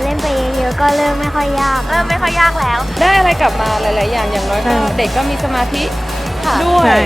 เกิดเล่นไปเยอะๆก็เริ่มไม่ค่อยยาก เริ่มไม่ค่อยยากแล้ว ได้อะไรกลับมาหลาย ๆ อย่างอย่างน้อยก็ใช่เด็กก็มีสมาธิค่ะด้วยใช่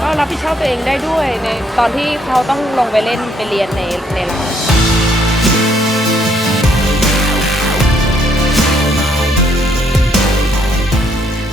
ก็รับผิดชอบตัวเองได้ด้วยในตอนที่เขาต้องลงไปเล่นไปเรียนในในร้าน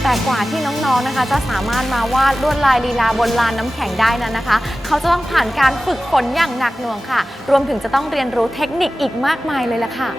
แต่กว่าที่น้องๆ นะคะ จะสามารถมาวาดลวดลายลีลาบนลานน้ำแข็งได้นั้นนะคะ เขาจะต้องผ่านการฝึกฝนอย่างหนักหน่วงค่ะ รวมถึงจะต้องเรียนรู้เทคนิคอีกมากมายเลยล่ะค่ะ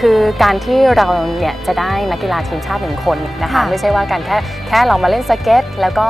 คือการที่เราเนี่ยจะได้นักกีฬาทีมชาติหนึ่งคนนะคะค่ะ ไม่ใช่ว่าการแค่แค่เรามาเล่นสเก็ต แล้วก็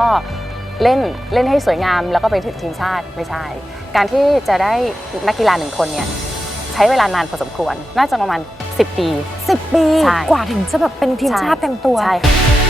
เล่นเล่นให้สวยงามแล้วก็ไปถึงทีมชาติไม่ใช่ การที่จะได้นักกีฬาหนึ่งคนเนี่ยใช้เวลานานพอสมควร น่าจะประมาณ 10 ปี 10 ปี ใช่กว่าถึงจะแบบเป็นทีมใช่ ชาติเต็มตัว ใช่ค่ะและ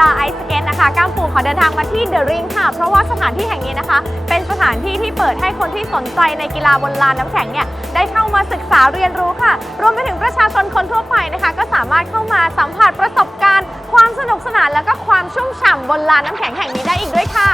ฬาไอซ์สเก็ตนะคะก้ามปูขอเดินทางมาที่เดอะริงค่ะ เพราะว่าสถานที่แห่งนี้นะคะ เป็นสถานที่ที่เปิดให้คนที่สนใจในกีฬาบนลานน้ำแข็งเนี่ยได้เข้ามาศึกษาเรียนรู้ค่ะ รวมไปถึงประชาชนคนทั่วไปนะคะ ก็สามารถเข้ามาสัมผัสประสบการณ์ ความสนุกสนานแล้วก็ความชุ่มฉ่ำบนลานน้ำแข็งแห่งนี้ได้อีกด้วยค่ะ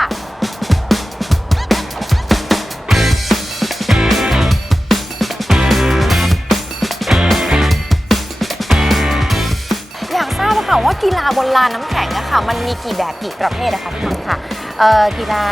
กีฬาบนลานน้ำแข็งอะค่ะ มันมีกี่แบบกี่ประเภทอะคะพี่มังค่ะ เอ่อกีฬา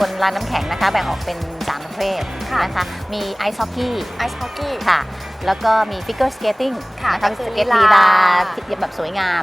บนลานน้ำแข็งนะคะ แบ่งออกเป็น3ประเภทค่ะ นะคะ มีไอซ์ฮอกกี้ไอซ์ฮอกกี้ ค่ะ แล้วก็มีฟิกเกอร์สเกตติ้งค่ะนะก็คะคือสเก็ตลีลีลาลาที่แบบสวยงาม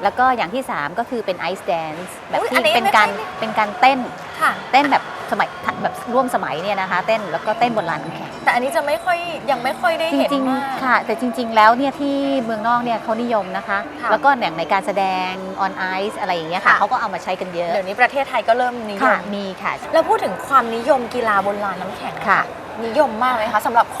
แล้วก็อย่างที่ 3 ก็คือเป็นไอซ์แดนซ์แบบอุ๊ยที่อันนี้เป็นการไม่ค่อย เป็นการเต้นค่ะ เต้นแบบสมัยแบบร่วมสมัยเนี่ยนะคะ เต้นแล้วก็เต้นบนลานน้ำแข็ง แต่อันนี้จะไม่ค่อยยังไม่ค่อยได้จเห็นริงมาก ๆค่ะ แต่จริง ๆ แล้วเนี่ยที่เมืองนอกเนี่ยเขานิยมนะคะ ค่ะแล้วก็อย่างในการแสดงออนไอซ์อะไรอย่างเงี้ยค่ะค่ะ เขาก็เอามาใช้กันเยอะเดี๋ยวนี้ประเทศไทยก็เริ่มนิยค่ะมมีค่ะแล้วพูดถึงความนิยมกีฬาบนลานน้ำแข็งค่ะ นิยมมากไหมคะสำหรับค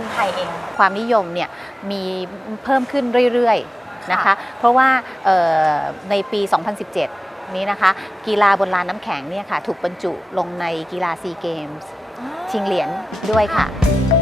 นไทยเอง ความนิยมเนี่ยมีเพิ่มขึ้นเรื่อยๆนะคะ ค่ะเพราะว่าเอ่อในปี 2017 นี้นะคะ กีฬาบนลานน้ำแข็งเนี่ยค่ะ ถูกบรรจุลงในกีฬาซีเกมส์ชิงเหรียญด้วยค่ะส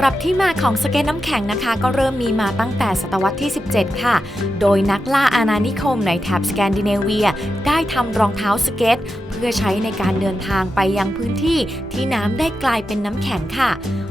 ำหรับที่มาของสเก็ตน้ำแข็งนะคะ ก็เริ่มมีมาตั้งแต่ศตวรรษที่ 17 ค่ะ โดยนักล่าอาณานิคมในแถบสแกนดิเนเวีย ได้ทำรองเท้าสเก็ต เพื่อใช้ในการเดินทางไปยังพื้นที่ที่น้ำได้กลายเป็นน้ำแข็งค่ะ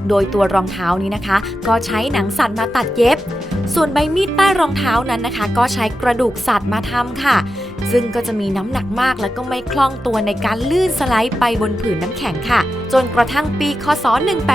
โดยตัวรองเท้านี้นะคะ ก็ใช้หนังสัตว์มาตัดเย็บ ส่วนใบมีดใต้รองเท้านั้นนะคะ ก็ใช้กระดูกสัตว์มาทำค่ะ ซึ่งก็จะมีน้ำหนักมากและก็ไม่คล่องตัวในการลื่นสไลด์ไปบนผืนน้ำแข็งค่ะ จนกระทั่งปีคศ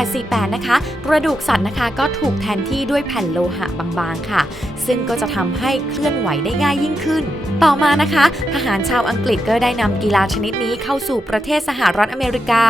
1848 นะคะ กระดูกสัตว์นะคะก็ถูกแทนที่ด้วยแผ่นโลหะบางๆค่ะ ซึ่งก็จะทำให้เคลื่อนไหวได้ง่ายยิ่งขึ้น ต่อมานะคะ ทหารชาวอังกฤษก็ได้นำกีฬาชนิดนี้เข้าสู่ประเทศสหรัฐอเมริกา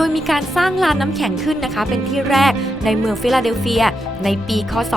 โดยมีการสร้างลานน้ำแข็งขึ้นนะคะ เป็นที่แรกในเมืองฟิลาเดลเฟีย ในปีคศ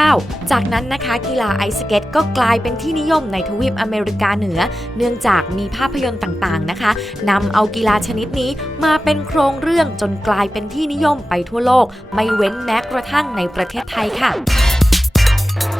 1849 จากนั้นนะคะกีฬาไอซ์สเก็ตก็กลายเป็นที่นิยมในทวีปอเมริกาเหนือ เนื่องจากมีภาพยนตร์ต่างๆนะคะนำเอากีฬาชนิดนี้มาเป็นโครงเรื่องจนกลายเป็นที่นิยมไปทั่วโลก ไม่เว้นแม้กระทั่งในประเทศไทยค่ะ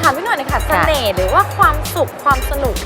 ถามพี่หน่อยนะคะเสน่ห์หรือว่าความสุขความสนุก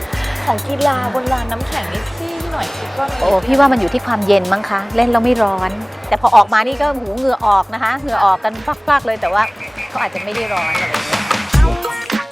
ของกีฬาบนลานน้ำแข็งนี่พี่ น่อยก็โอ้พี่ว่ามันอยู่ที่ความเย็นมั้งคะ เล่นแล้วไม่ร้อน แต่พอออกมานี่ก็หูเหงื่อออกนะคะเหงื่อออกกันฟักๆเลยแต่ว่าเขาอาจจะไม่ได้ร้อนอะไร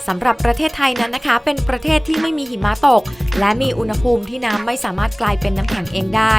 สำหรับประเทศไทยนั้นนะคะ เป็นประเทศที่ไม่มีหิมะตก และมีอุณหภูมิที่น้ำไม่สามารถกลายเป็นน้ำแข็งเองได้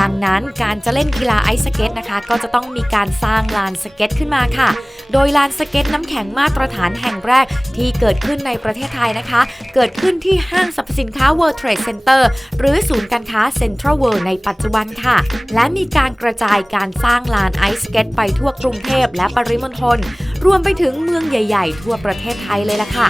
ดังนั้นการจะเล่นกีฬาไอซ์สเก็ตนะคะ ก็จะต้องมีการสร้างลานสเก็ตขึ้นมาค่ะ โดยลานสเก็ตน้ำแข็งมาตรฐานแห่งแรกที่เกิดขึ้นในประเทศไทยนะคะ เกิดขึ้นที่ห้างสรรพสินค้า World Trade Center หรือศูนย์การค้า Central World ในปัจจุบันค่ะ และมีการกระจายการสร้างลานไอซ์สเก็ตไปทั่วกรุงเทพและปริมณฑล รวมไปถึงเมืองใหญ่ ๆ ทั่วประเทศไทยเลยล่ะค่ะ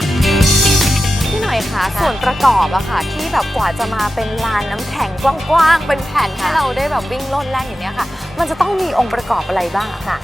พี่หน่อยคะส่วนประกอบอะค่ะ ที่แบบกว่าจะมาเป็นลานน้ำแข็งกว้างๆ เป็นแผ่นให้เราได้แบบวิ่งโลดแล่นอย่างเนี้ยค่ะ มันจะต้องมีองค์ประกอบอะไรบ้างอะค่ะ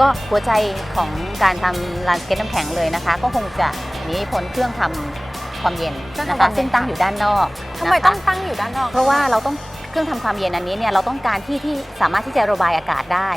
ก็หัวใจของการทำลานสเก็ตน้ำแข็งเลยนะคะ ก็คงจะมีผลเครื่องทำความเย็นเครื่องนะทำควาคะมเย็น ซึ่งตั้งอยู่ด้านนอกทำไมนะคะต้องตั้งอยู่ด้านนอกเพราะว่าเราต้องเครื่องทำความเย็นอันนี้เนี่ยเราต้องการที่ที่สามารถที่จะระบายอากาศได้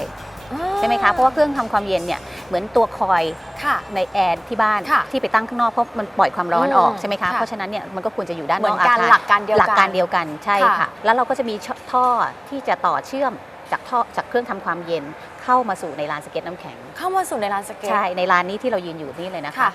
ใช่ไหมคะ เพราะว่าเครื่องทำความเย็นเนี่ย เหมือนตัวคอยค่ะ ในแอร์ที่บ้านค่ะที่ไปตั้งข้างนอกเพราะมันปล่อยความร้อนออกอืมใช่ไหมคะค่ะเพราะฉะนั้นเนี่ยมันก็ควรจะอยู่ด้านเหมืนออนกการอาคารหลักการเดียวกันหลักการเดียวกันใช่ค่ะ ค่ะ แล้วเราก็จะมีท่อที่จะต่อเชื่อมจากท่อจากเครื่องทำความเย็นเข้ามาสู่ในลานสเก็ตน้ำแข็ง เข้ามาสู่ในลานสเก็ต ใช่ในลานนี้ที่เรายืนอยู่นี่เลยนะคะ ค่ะ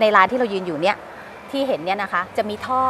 ในลานที่เรายืนอยู่เนี่ย ที่เห็นเนี่ยนะคะ จะมีท่อ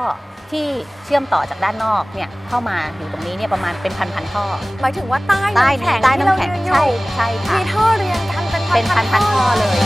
ที่เชื่อมต่อจากด้านนอกเนี่ยเข้ามาอยู่ตรงนี้เนี่ยประมาณเป็นพันพันๆท่อ หมายถึงว่าใต้ใต้น้ำแข็งใต้ที่เราน้ำแข็งยืนอใช่ยู่ใช่ค่ะมีท่อเรียงกันเป็นเป็นพันพันๆท่อเลย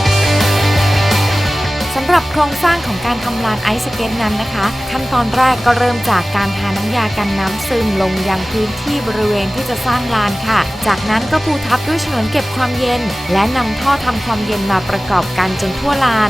สำหรับโครงสร้างของการทำลานไอซ์สเก็ตนั้นนะคะ ขั้นตอนแรกก็เริ่มจากการทาน้ำยากันน้ำซึมลงยังพื้นที่บริเวณที่จะสร้างลานค่ะ จากนั้นก็ปูทับด้วยฉนวนเก็บความเย็น และนำท่อทำความเย็นมาประกอบกันจนทั่วลาน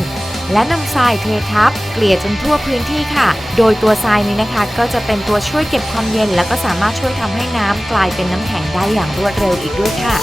และนำทรายเททับเกลี่ยจนทั่วพื้นที่ค่ะ โดยตัวทรายนี้นะคะ ก็จะเป็นตัวช่วยเก็บความเย็น แล้วก็สามารถช่วยทำให้น้ำกลายเป็นน้ำแข็งได้อย่างรวดเร็วอีกด้วยค่ะ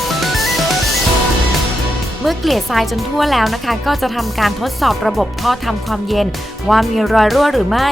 เมื่อเกลี่ยทรายจนทั่วแล้วนะคะ ก็จะทำการทดสอบระบบท่อทำความเย็น ว่ามีรอยรั่วหรือไม่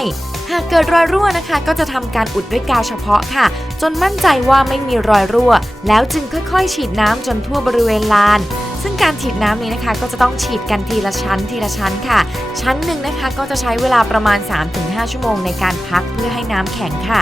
หากเกิดรอยรั่วนะคะ ก็จะทำการอุดด้วยกาวเฉพาะค่ะ จนมั่นใจว่าไม่มีรอยรั่ว แล้วจึงค่อยๆ ฉีดน้ำจนทั่วบริเวณลาน ซึ่งการฉีดน้ำนี้นะคะก็จะต้องฉีดกันทีละชั้นทีละชั้นค่ะ ชั้นหนึ่งนะคะก็จะใช้เวลาประมาณ 3-5 ชั่วโมงในการพักเพื่อให้น้ำแข็งค่ะ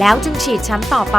แล้วจึงฉีดชั้นต่อไป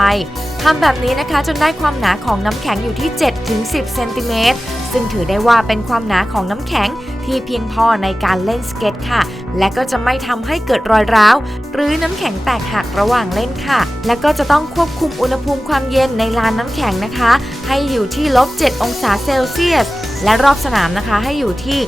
ทำแบบนี้นะคะจนได้ความหนาของน้ำแข็งอยู่ที่ 7-10 เซนติเมตร ซึ่งถือได้ว่าเป็นความหนาของน้ำแข็งที่เพียงพอในการเล่นสเก็ตค่ะ และก็จะไม่ทำให้เกิดรอยร้าว หรือน้ำแข็งแตกหักระหว่างเล่นค่ะ และก็จะต้องควบคุมอุณหภูมิความเย็นในลานน้ำแข็งนะคะ ให้อยู่ที่ลบ 7 องศาเซลเซียส และรอบสนามนะคะให้อยู่ที่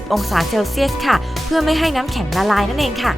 15-20 องศาเซลเซียสค่ะ เพื่อไม่ให้น้ำแข็งละลายนั่นเองค่ะ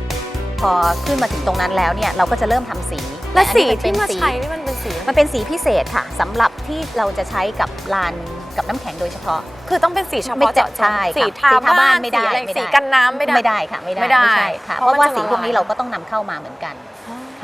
พอขึ้นมาถึงตรงนั้นแล้วเนี่ยเราก็จะเริ่มทำสีและสีอันนี้ที่นมาเป็นใช้นี่มันเป็นสี มันเป็นสีพิเศษค่ะสำหรับที่เราจะใช้กับลานกับน้ำแข็งโดยเฉพาะ คือต้องเป็นสีเฉไม่พาะจะเจาะจงใช่ค่ะสีทาสีทาบ้าบ้านนไม่ได้สีอะไรไม่ได้สีกันน้ำไม่ได้ไม่ได้ค่ะไม่ได้ไม่ได้ใช่ค่ะ เพเพราะราะว่ามันจะสีพวกนี้ละลายเราก็ต้องนำเข้ามาเหมือนกัน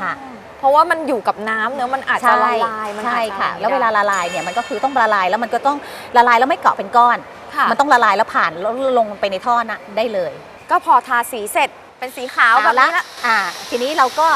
ค่ะ เพราะว่ามันอยู่กับน้ำเนื้อะมันอาจจะละลายมันใช่อาจจะค่ะอะไรแล้วเวลาได้ละลายเนี่ยมันก็คือต้องละลายแล้วมันก็ต้องละลายแล้วไม่เกาะเป็นก้อนค่ะมันต้องละลายแล้วผ่านแล้วลงไปในท่อนะได้เลย ก็พอทาสีเสร็จ เป็นสีขาวแบบละนี้ละอ่า ทีนี้เราก็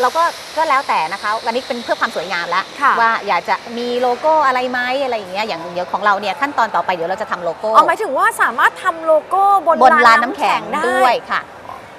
เราก็ก็แล้วแต่นะคะอันนี้เป็นเพื่อความสวยงามแล้วค่ะว่าอยากจะมีโลโก้อะไรไหมอะไรอย่างเงี้ยอย่างเดี๋ยวของเราเนี่ยขั้นตอนต่อไปเดี๋ยวเราจะทำโลโก้อ๋อหมายถึงว่าสามารถทำโลโก้บนบนลาลานนน้ำน้ำแข็แข็งงได้ด้วยค่ะ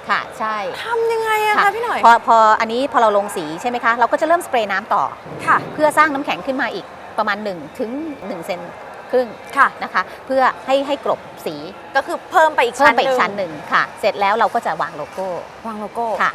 ค่ะใช่ทำยังไงอะค่ะคะพี่หน่อยพอพออันนี้พอเราลงสีใช่ไหมคะ เราก็จะเริ่มสเปรย์น้ำต่อค่ะ เพื่อสร้างน้ำแข็งขึ้นมาอีกประมาณ1ถึง1เซน ครึ่งค่ะนะคะ เพื่อให้ให้กลบสีก็คือเพิ่มไปอีกเพิ่ชั้มนไปอีกหชั้นหนึ่งค่ะ เสร็จแล้วเราก็จะวางโลโก้วางโลโก้ ค่ะ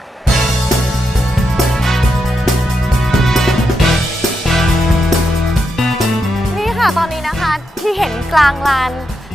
นี่ค่ะตอนนี้นะคะที่เห็นกลางลาน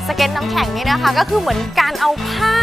สเก็ตน้ำแข็งนี่นะคะ ก็คือเหมือนการเอาผ้า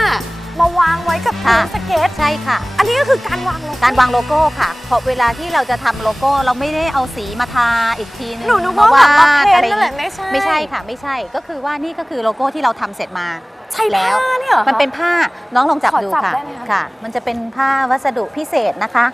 มาวางไว้กับพื้นค่ะ สเก็ต ใช่ค่ะ อันนี้ก็คือการวางโลโก้การวางโลโก้ค่ะ เพราะเวลาที่เราจะทำโลโก้เราไม่ได้เอาสีมาทาอีกทีนึงหนูนึกว่าแบบมาเพ้นอะไรท์นั่นแหละไม่ใช่ไม่ใช่ค่ะ ไม่ใช่ ก็คือว่านี่ก็คือโลโก้ที่เราทำเสร็จมา ใช่แล้แล้ววเนี่ยหรอคะ มันเป็นผ้าน้องลองจับขอดูจับค่ะได้ไหมคะ ค่ะ มันจะเป็นผ้าวัสดุพิเศษนะคะ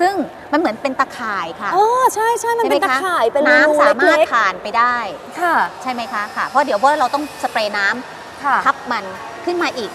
ซึ่งซึ่งมันเหมือนเป็นตะข่ายค่ะอ๋อใช่ใช่มันเป็นใช่ตะไหคะข่ายเป็นรูน้ำสามารถเล็กผ่านไปได้ ๆค่ะ ใช่ไหมคะค่ะ เพราะเดี๋ยวว่าเราต้องสเปรย์น้ำค่ะ ทับมันขึ้นมาอีก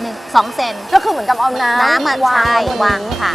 หนึ่งสองเซนก็คือเหมือนกับเอาน้ำน้ำมันวางใช่ไว้บนวางนี้ค่ะ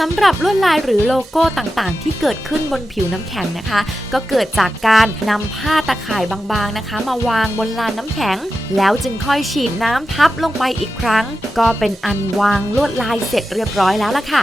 สำหรับลวดลายหรือโลโก้ต่างๆ ที่เกิดขึ้นบนผิวน้ำแข็งนะคะ ก็เกิดจากการนำผ้าตะข่ายบางๆนะคะ มาวางบนลานน้ำแข็ง แล้วจึงค่อยฉีดน้ำทับลงไปอีกครั้ง ก็เป็นอันวางลวดลายเสร็จเรียบร้อยแล้วล่ะค่ะ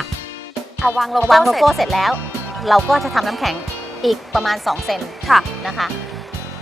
พอวางโลพอโก้วางโลเสร็จโก้เสร็จแล้ว เราก็จะทำน้ำแข็งอีกประมาณ 2 เซนค่ะนะคะ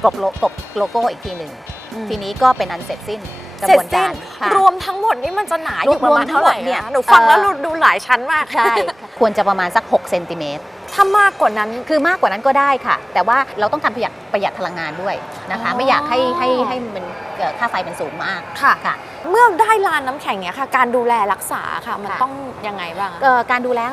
กลบโลกลบโลโก้อีกทีหนึ่งอืมทีนี้ก็เป็นอันเสร็จสิ้น กระเสร็บจวนสิ้กานรค่ะ รวมทั้งหมดนี่มันจะหนาอยู่ประมาณรวมทั้เท่างหไหมร่ดเนี่ยคะหนูฟังแล้วเอ่อดูหลายชั้นมากใช่ควรจะประมาณสัก6เซนติเมตร ถ้ามากกว่านั้น คือมากกว่านั้นก็ได้ค่ะ แต่ว่าเราต้องการประหยัดประหยัดพลังงานด้วยนะคะ อ๋อ ไม่อยากให้ให้ให้มันเอ่อค่าไฟมันสูงมาก ค่ะ ค่ะ เมื่อได้ลานน้ำแข็งเนี้ยค่ะ การดูแลรักษาค่ะ มันค่ะ ต้องยังไงบ้างอะ เอ่อการดูแล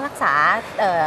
รักษาเอ่อ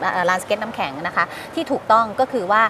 เอ่อลานสเก็ตน้ำแข็งนะคะ ที่ถูกต้องก็คือว่า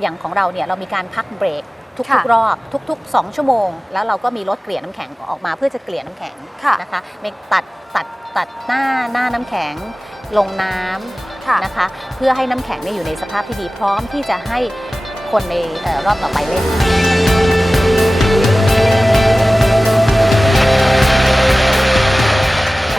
อย่างของเราเนี่ยเรามีการพักเบรก ทุค่ะกๆรอบทุกๆ 2 ชั่วโมง แล้วเราก็มีรถเกลี่ยน้ำแข็งออกมาเพื่อจะเกลี่ยน้ำแข็งค่ะนะคะมีตัดตัดตัดหน้าหน้าน้ำแข็งลงน้ค่ะำนะคะ เพื่อให้น้ำแข็งเนี่ยอยู่ในสภาพที่ดีพร้อมที่จะให้คนในเอ่อรอบต่อไปเล่น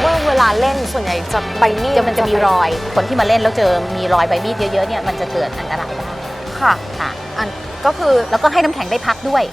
เมื่อเวลาเล่นส่วนใหญ่จะใบมีด จะมันจะมีรอย คนที่มาเล่นแล้วเจอมีรอยใบมีดเยอะๆเนี่ยมันจะเกิดอันตรายได้ ค่ะค่ะอันก็คือแล้วก็ให้น้ำแข็งได้พักด้วย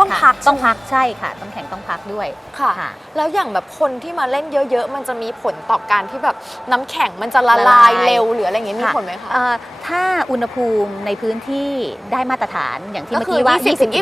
ต้องค่ะพักต้องพักใช่ค่ะน้ำแข็งต้องพักด้วย ค่ะ ค่ะ แล้วอย่างแบบคนที่มาเล่นเยอะ ๆ มันจะมีผลต่อการที่แบบน้ำแข็งมันจะละลายละลายเร็วหรืออะไรอย่างงี้มีค่ะ ผลไหมคะ เอ่อถ้าอุณหภูมิในพื้นที่ได้มาตรฐานอย่างที่ก็เมื่อคือกี้ว่า 20 20ถึง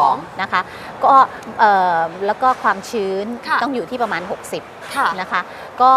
22 นะคะ ก็เอ่อแล้วก็ความชื้นค่ะ ต้องอยู่ที่ประมาณ ค่ะ 60 นะคะ ก็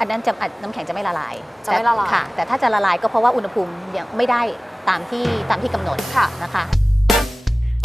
อันนั้นจะอะน้ำแข็งจะไม่ละลายจะไม่ละลาย แต่ค่ะ แต่ถ้าจะละลายก็เพราะว่าอุณหภูมิยังไม่ได้ ตามที่ตามที่กำหนดค่ะนะคะ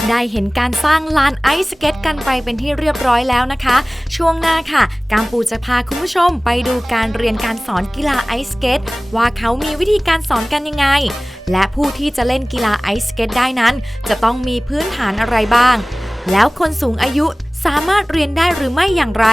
ได้เห็นการสร้างลานไอซ์สเก็ตกันไปเป็นที่เรียบร้อยแล้วนะคะ ช่วงหน้าค่ะ กามปูจะพาคุณผู้ชมไปดูการเรียนการสอนกีฬาไอซ์สเก็ตว่าเขามีวิธีการสอนกันยังไง และผู้ที่จะเล่นกีฬาไอซ์สเก็ตได้นั้น จะต้องมีพื้นฐานอะไรบ้าง แล้วคนสูงอายุสามารถเรียนได้หรือไม่อย่างไร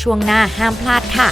ช่วงหน้าห้ามพลาดค่ะ